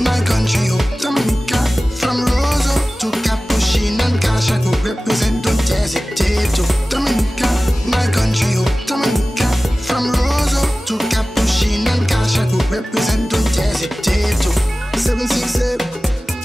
my country, oh, Dominica. From Roseau to Capuchin and Kasha, go represent, don't hesitate, oh, Dominica, my country, oh, Dominica. From Roseau to Capuchin and Kasha, go represent, don't hesitate, oh. 767,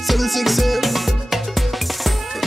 767,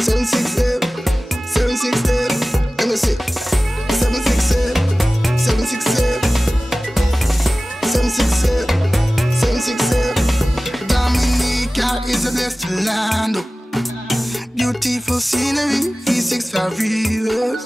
767, 767, let me see. 767, 767, 767, 767. A blessed land. oh. Beautiful scenery, 365 rivers.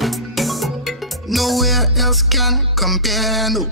Nowhere else can compare. No.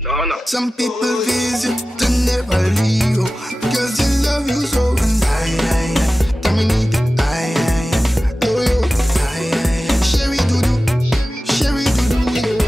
No, no. Some people visit and never leave. oh, Because they love you so. And I, shall we do Sherry do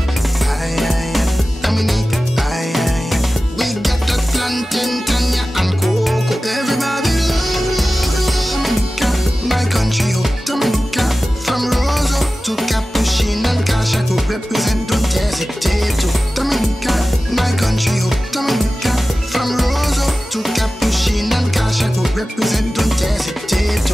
I, I, Dominica, I,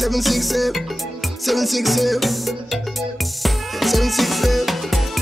seven six seven seven six seven seven six seven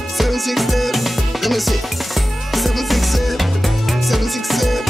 seven six seven. Let me see. Seven six seven seven six seven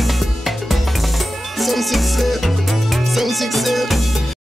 seven six seven seven six seven.